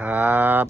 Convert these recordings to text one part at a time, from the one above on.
ครับ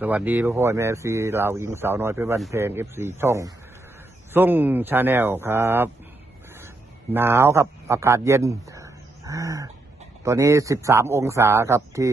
สวัสดีพ่อพ่อแม่ซีลาวอิงสาวน้อยเพื่อนบ้านเพลงเอฟซีช่องส่งชาแนลครับ หนาวครับ อากาศเย็น ตอนนี้สิบสามองศาครับที่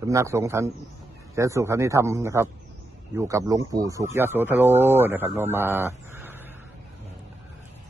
สำนักสงฆ์สันแสนสุขสันติธรรมนะครับ อยู่กับหลวงปู่สุขยโสธโรนะครับเรามา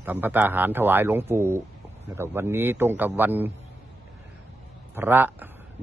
ทำพระตาหารถวายหลวงปู่นะครับ วันนี้ตรงกับวันพระ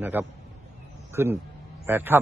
นะครับ ขึ้นแปดค่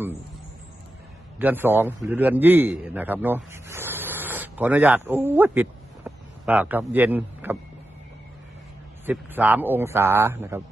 ำเดือนสองหรือเดือนยี่นะครับเนาะขออนุญาตโอ้ยปิดปากครับเย็นครับสิบสามองศานะครับ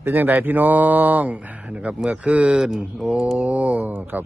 เป็นยังไงพี่น้องนะครับ เมื่อคืนโอ้ครับ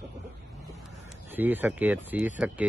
สีสเกตสีสเก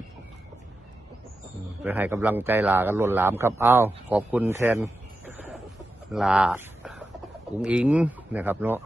ตไปให้กำลังใจลากันหล้นหลามครับ อ้าว ขอบคุณแทนลา กุ้งอิงนะครับเนาะ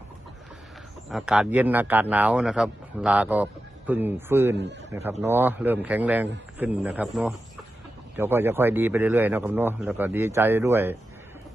อากาศเย็นอากาศหนาวนะครับ ลาก็พึ่งฟื้นนะครับเนาะเริ่มแข็งแรงขึ้นนะครับเนาะเดี๋ยวก็จะค่อยดีไปเรื่อยๆนะครับเนาะแล้วก็ดีใจด้วย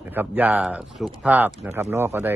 นะครับย่าสุภาพนะครับเนาะก็ได้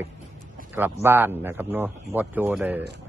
กลับบ้านนะครับเนาะบอสโจได้ไป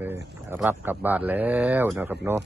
รับกลับบ้านแล้วนะครับเนาะ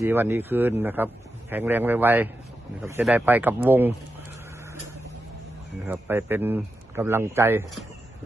ดีวันนี้คืนนะครับ แข็งแรงไวๆนะครับจะได้ไปกับวงนะครับไปเป็นกำลังใจ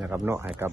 นะครับเนาะให้กับ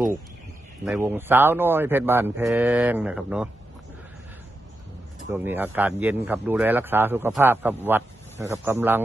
ลูกๆ ในวงสาวน้อยเพชรบ้านแพงนะครับเนาะช่วงนี้อากาศเย็นครับดูแลรักษาสุขภาพกับวัดนะครับกำลัง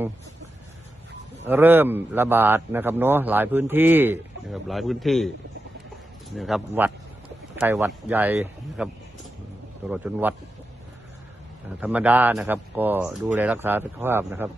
เริ่มระบาดนะครับเนาะหลายพื้นที่นะครับหลายพื้นที่นะครับวัดไข้หวัดใหญ่นะครับตลอดจนวัดธรรมดานะครับ ก็ดูแลรักษาสุขภาพนะครับ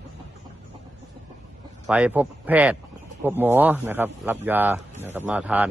ไปพบแพทย์ พบหมอนะครับ รับยานะครับมาทาน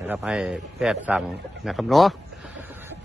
นะครับ ให้แพทย์สั่งนะครับเนาะ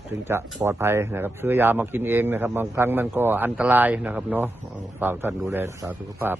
ถึงจะปลอดภัยนะครับซื้อยามากินเองนะครับ บางครั้งมันก็อันตรายนะครับเนาะฝากท่านดูแลรักษาสุขภาพ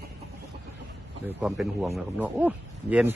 ด้วยความเป็นห่วงนะครับเนาะโอ้เย็น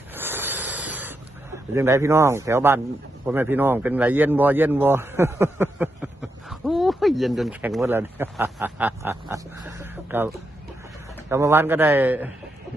เป็นยังไงพี่น้อง แถวบ้านพ่อแม่พี่น้องเป็นไรเย็นบ่เย็นบ่โอ้ยเย็นจนแข็งหมดแล้วเนี่ยครับกรรมวันก็ได้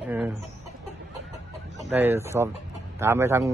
เออ ได้สอบถามไปทาง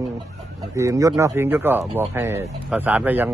พี่ยงยุทธเนาะพี่ยงยุทธก็บอกให้ประสานไปยัง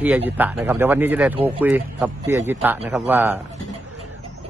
พี่อาจิตะนะครับเดี๋ยววันนี้จะได้โทรคุยกับพี่อาจิตะนะครับว่า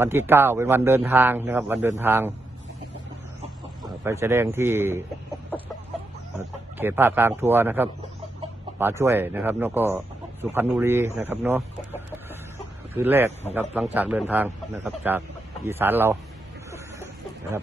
วันที่เก้าเป็นวันเดินทางนะครับ วันเดินทาง ไปแสดงที่เอ่อเขตภาคกลางทัวร์นะครับป่าช่วยนะครับแล้วก็สุพรรณบุรีนะครับเนาะคืนแรกนะครับหลังจากเดินทางนะครับจากอีสานเรานะครับ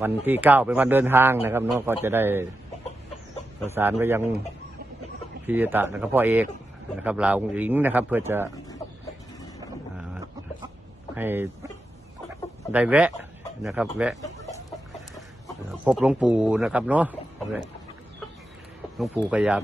วันที่เก้าเป็นวันเดินทางนะครับเน้องก็จะได้ประสานไปยังพีตะนะครับพ่อเอกนะครับลาวหญิงนะครับ เพื่อจะอให้ได้แวะนะครับ แวะ พบหลวงปู่นะครับเนาะหลวงปู่ก็อยาก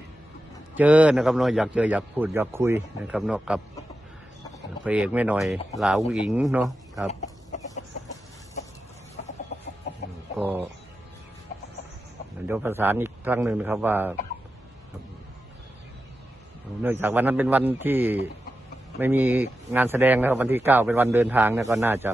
เจอนะครับเนาะอยากเจออยากพูดอยากคุยนะครับเนาะกับพระเอกไม่หน่อยลาวหญิงเนาะครับ ก็เดี๋ยวประสานอีกครั้งหนึ่งนะครับว่า เนื่องจากวันนั้นเป็นวันที่ไม่มีงานแสดงนะครับ วันที่เก้าเป็นวันเดินทางนะก็น่าจะ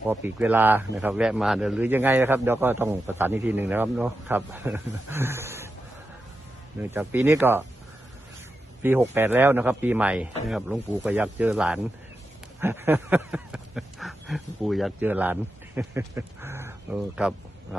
พอปีกเวลานะครับ แวะมาหรือยังไงนะครับเดี๋ยวก็ต้องประสานอีกทีหนึ่งนะครับเนาะครับเนื่องจากปีนี้ก็ปีหกแปดแล้วนะครับ ปีใหม่นะครับหลวงปู่ก็อยากเจอหลาน ปู่อยากเจอหลาน เออครับ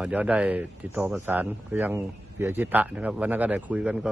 เดี๋ยวได้ติดต่อประสานไปยังเสียชิตะนะครับ วันนั้นก็ได้คุยกันก็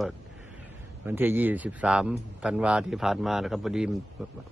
วันที่ยี่สิบสามธันวาที่ผ่านมานะครับพอดี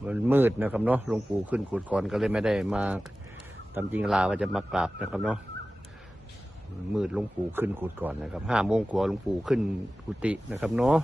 มันมืดนะครับเนาะหลวงปู่ขึ้นกุดก่อนก็เลยไม่ได้มาตามจริงลาว่าจะมากราบนะครับเนาะมืดหลวงปู่ขึ้นกุดก่อนนะครับห้าโมงกว่าหลวงปู่ขึ้นกุฏินะครับเนาะ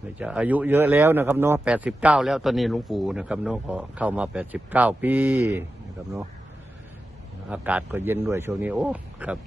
ไม่จะอายุเยอะแล้วนะครับเนาะแปดสิบเก้าแล้วตอนนี้หลวงปู่นะครับเนาะก็เข้ามาแปดสิบเก้าปีนะครับเนาะ อากาศก็เย็นด้วยช่วงนี้โอ้ครับ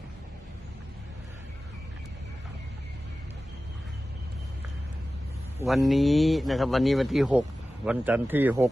วันนี้นะครับ วันนี้วันที่หกวันจันทร์ที่หก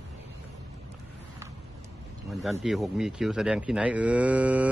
วันจันทร์ที่หกมีคิวแสดงที่ไหนเอ่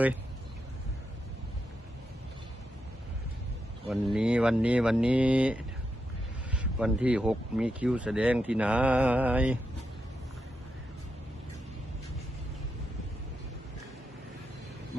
ยวันนี้วันนี้วันนี้ วันที่หกมีคิวแสดงที่ไหน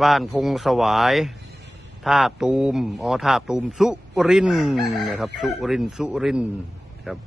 บ้านพงสวายท่าตูมอ๋อท่าตูมสุรินนะครับ สุรินสุรินครับ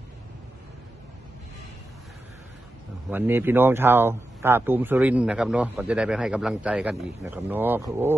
วันนี้พี่น้องชาวท่าตูมสุรินนะครับเนาะก็จะได้ไปให้กำลังใจกันอีกนะครับเนาะโอ้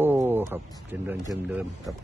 ครับเช่นเดิมเช่นเดิมครับ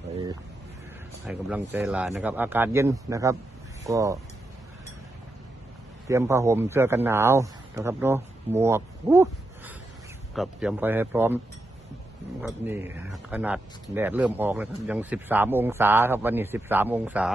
ไปให้กำลังใจหลานนะครับ อากาศเย็นนะครับ ก็ เตรียมผ้าห่มเสื้อกันหนาวนะครับเนาะหมวกอู้ กับเตรียมไปให้พร้อมครับนี่ขนาดแดดเริ่มออกแล้วครับยังสิบสามองศาครับวันนี้สิบสามองศา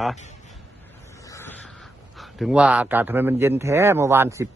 ถึงว่าอากาศทำไมมันเย็นแท้เมื่อวานสิบ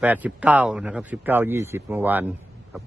แปดสิบเก้านะครับสิบเก้ายี่สิบเมื่อวานครับ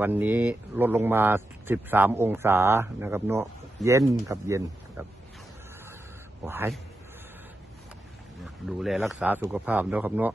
วันนี้ลดลงมาสิบสามองศานะครับเนาะเย็นครับเย็นครับว้ายดูแลรักษาสุขภาพเนาะครับเนาะ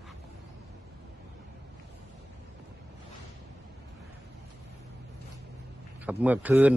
ครับเมื่อคืน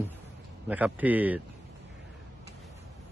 นะครับที่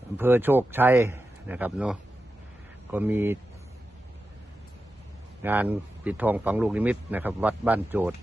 อำเภอโชคชัยนะครับเนาะก็มี งานปิดทองฝังลูกนิมิตนะครับ วัดบ้านโจทย์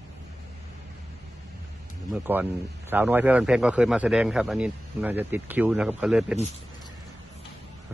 เมื่อก่อนสาวน้อยเพื่อนเพลงก็เคยมาแสดงครับ อันนี้น่าจะติดคิวนะครับ ก็เลยเป็น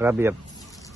ระเบียบ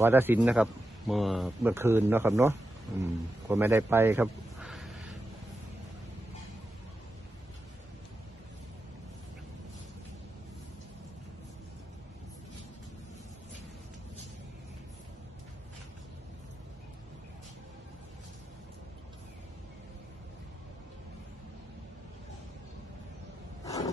วัฒนศิลป์นะครับ เมื่อเมื่อคืนนะครับเนาะอืมก็ไม่ได้ไปครับ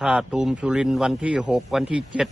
ถ้าตูมสุรินวันที่หกวันที่เจ็ด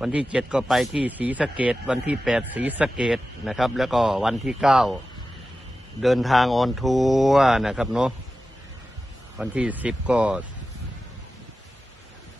วันที่เจ็ดก็ไปที่ศรีสะเกดวันที่แปดศรีสะเกดนะครับ แล้วก็วันที่เก้าเดินทางออนทัวร์นะครับเนาะวันที่สิบก็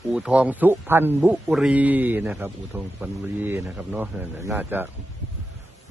อู่ทองสุพรรณบุรีนะครับ อู่ทองสุพรรณบุรีนะครับเนาะน่าจะ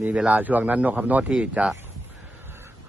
มีเวลาช่วงนั้นเนาะครับเนาะที่จะ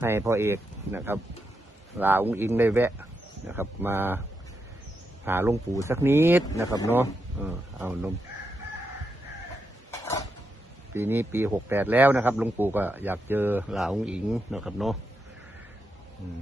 ให้พ่อเอกนะครับลาอุ้งอิงได้แวะนะครับ มา หาลงปู่สักนิดนะครับเนาะเออเอานมปีนี้ปีหกแปดแล้วนะครับลงปู่ก็อยากเจอหลาอุงอิงนะครับเนาะอืม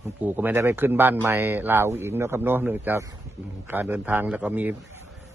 หลวงปู่ก็ไม่ได้ไปขึ้นบ้านใหม่ลาอุงอิงนะครับเนาะเนื่องจากการเดินทางแล้วก็มี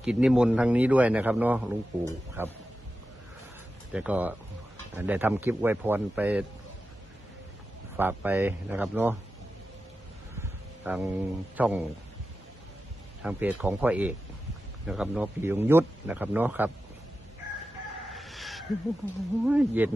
กิจนิมนต์ทางนี้ด้วยนะครับเนาะลวงปู่ครับ แต่ก็ ได้ทำคลิปไวยพรไปฝากไปนะครับเนาะทางช่องทางเพจของพ่อเอกนะครับเนาะพี่ยงยุทธนะครับเนาะครับ เย็น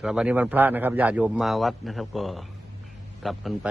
ครับวันนี้วันพระนะครับญาติโยมมาวัดนะครับ ก็กลับกันไป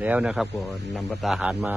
แล้วนะครับ ก็นำพระตาหารมา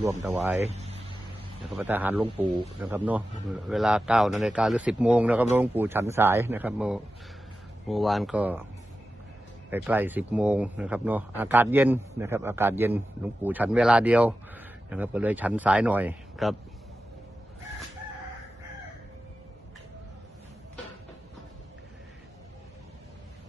ร่วมถวายนะครับพระตาหารหลวงปู่นะครับเนาะเวลาเก้านาฬิกาหรือสิบโมงนะครับหลวงปู่ฉันสายนะครับเมื่อเมื่อวานก็ใกล้ๆสิบโมงนะครับเนาะอากาศเย็นนะครับ อากาศเย็นหลวงปู่ฉันเวลาเดียวนะครับก็เลยฉันสายหน่อยครับ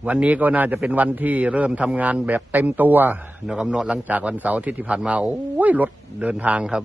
วันนี้ก็น่าจะเป็นวันที่เริ่มทำงานแบบเต็มตัวนะครับเนาะหลังจากวันเสาร์ที่ที่ผ่านมาโอ้ยรถเดินทางครับ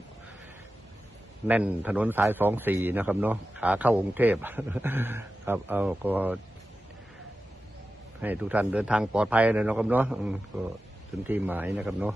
แน่นถนนสายสองสี่นะครับเนาะขาเข้ากรุงเทพครับ เอาก็ ให้ทุกท่านเดินทางปลอดภัยเลยนะครับเนาะก็ถึงที่หมายนะครับเนาะ